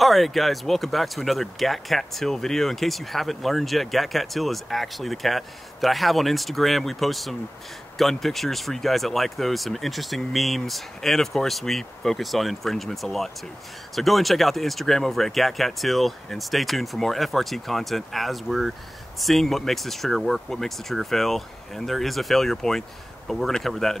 All right, guys, welcome back to another Gat Cat Till video. In case you haven't learned yet, Gat Cat Till is actually the cat that I have on Instagram. We post some gun pictures for you guys that like those, some interesting memes, and of course, we focus on infringements a lot too. So go and check out the Instagram over at Gat Cat Till, and stay tuned for more FRT content as we're seeing what makes this trigger work, what makes the trigger fail, and there is a failure point, but we're gonna cover that in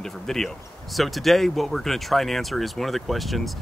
a different video. So today, what we're gonna try and answer is one of the questions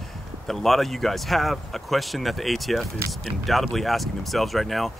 that a lot of you guys have, a question that the ATF is undoubtedly asking themselves right now.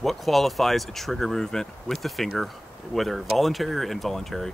What qualifies a trigger movement with the finger, whether voluntary or involuntary?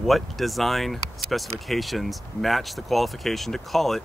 What design specifications match the qualification to call it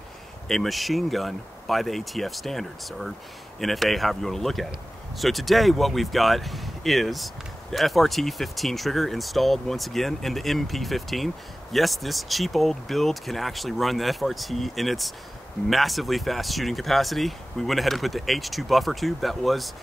a machine gun by the ATF standards, or NFA, however you want to look at it. So today what we've got is the FRT-15 trigger installed once again in the MP-15. Yes, this cheap old build can actually run the FRT in its massively fast shooting capacity. We went ahead and put the H2 buffer tube. That was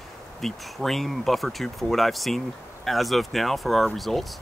the Preem buffer tube for what I've seen as of now for our results.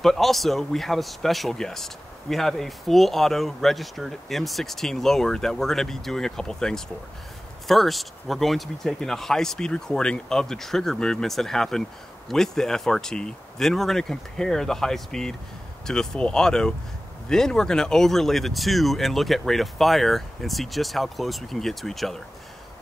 But also we have a special guest. We have a full auto registered M16 lower that we're gonna be doing a couple things for. First, we're going to be taking a high speed recording of the trigger movements that happen with the FRT. Then we're gonna compare the high speed to the full auto then we're gonna overlay the two and look at rate of fire and see just how close we can get to each other.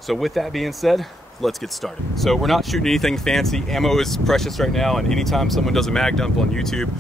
So with that being said, let's get started. So we're not shooting anything fancy. Ammo is precious right now, and anytime someone does a mag dump on YouTube,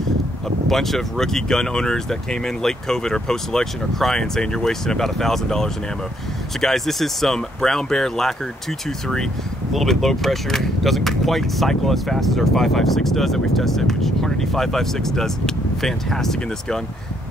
a bunch of rookie gun owners that came in late COVID or post-election are crying saying you're wasting about $1,000 in ammo. So guys, this is some Brown Bear lacquered 223, a little bit low pressure, doesn't quite cycle as fast as our 556 does that we've tested, which Hornady 556 does fantastic in this gun.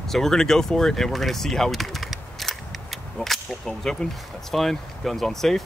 So we're gonna go for it and we're gonna see how we do. Well, bolt open, that's fine. Gun's on safe,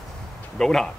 going hot.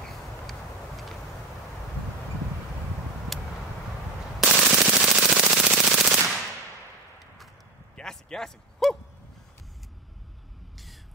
Gassy, gassy!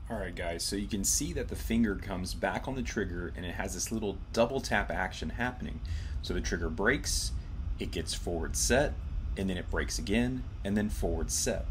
Alright guys, so you can see that the finger comes back on the trigger and it has this little double tap action happening. So the trigger breaks, it gets forward set, and then it breaks again, and then forward set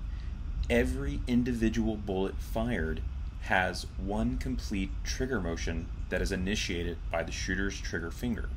every individual bullet fired has one complete trigger motion that is initiated by the shooter's trigger finger.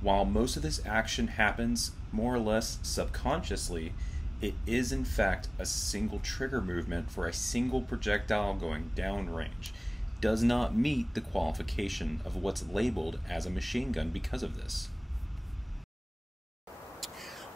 While most of this action happens more or less subconsciously, it is in fact a single trigger movement for a single projectile going downrange. Does not meet the qualification of what's labeled as a machine gun because of this.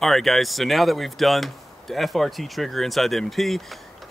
All right, guys, so now that we've done the FRT trigger inside the MP.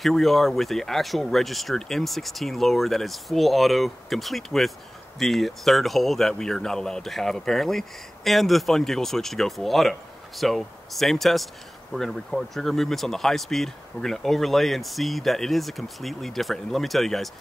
Here we are with the actual registered M16 lower that is full auto, complete with the third hole that we are not allowed to have apparently, and the fun giggle switch to go full auto. So same test, we're gonna record trigger movements on the high speed, we're gonna overlay and see that it is a completely different, and let me tell you guys,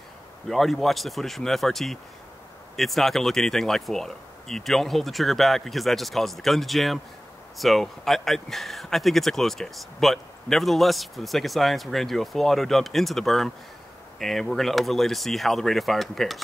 we already watched the footage from the FRT, it's not gonna look anything like full auto. You don't hold the trigger back because that just causes the gun to jam, so I, I, I think it's a closed case. But nevertheless, for the sake of science, we're going to do a full auto dump into the berm and we're going to overlay to see how the rate of fire compares.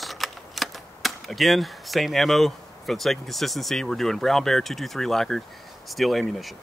Again, same ammo. For the sake of consistency, we're doing Brown Bear 223 lacquered steel ammunition.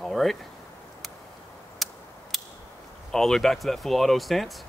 All right. All the way back to that full auto stance.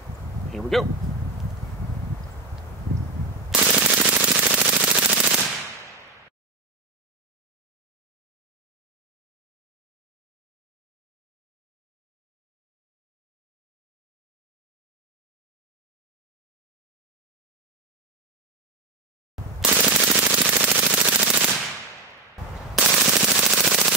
Here we go.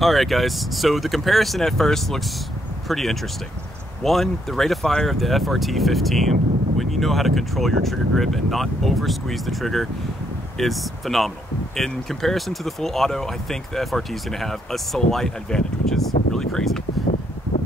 All right, guys, so the comparison at first looks pretty interesting. One, the rate of fire of the FRT-15, when you know how to control your trigger grip and not over squeeze the trigger, is phenomenal. In comparison to the full auto, I think the FRT is gonna have a slight advantage, which is really crazy.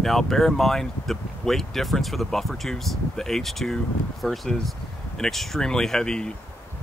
Now, bear in mind the weight difference for the buffer tubes, the H2 versus an extremely heavy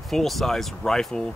full-size rifle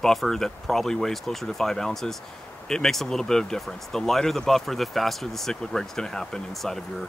buffer that probably weighs closer to five ounces it makes a little bit of difference. The lighter the buffer, the faster the cyclic rate is going to happen inside of your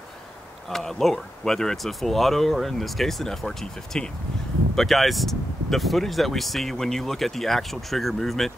uh, lower, whether it's a full auto or in this case an FRT-15. But guys, the footage that we see when you look at the actual trigger movement,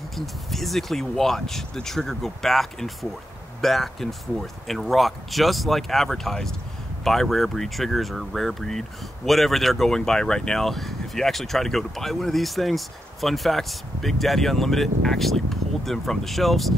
you can physically watch the trigger go back and forth, back and forth and rock just like advertised by Rare Breed Triggers or Rare Breed, whatever they're going by right now. You actually try to go to buy one of these things, fun fact, Big Daddy Unlimited actually pulled them from the shelves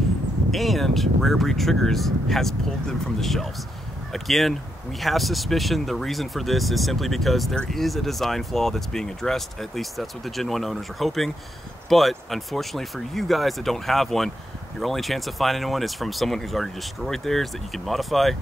and Rare Breed Triggers has pulled them from the shelves. Again, we have suspicion the reason for this is simply because there is a design flaw that's being addressed. At least that's what the Gen 1 owners are hoping. But unfortunately for you guys that don't have one, your only chance of finding one is from someone who's already destroyed theirs that you can modify,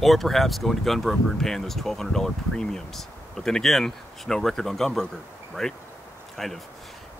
or perhaps going to Gunbroker and paying those $1,200 premiums. But then again, there's no record on Gunbroker, right? Kind of.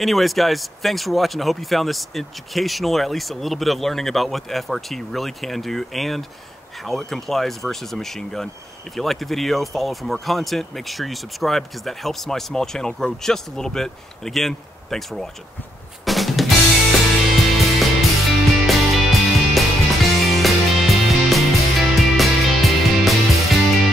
Anyways, guys, thanks for watching. I hope you found this educational or at least a little bit of learning about what the FRT really can do and how it complies versus a machine gun. If you like the video, follow for more content. Make sure you subscribe because that helps my small channel grow just a little bit. And again, thanks for watching.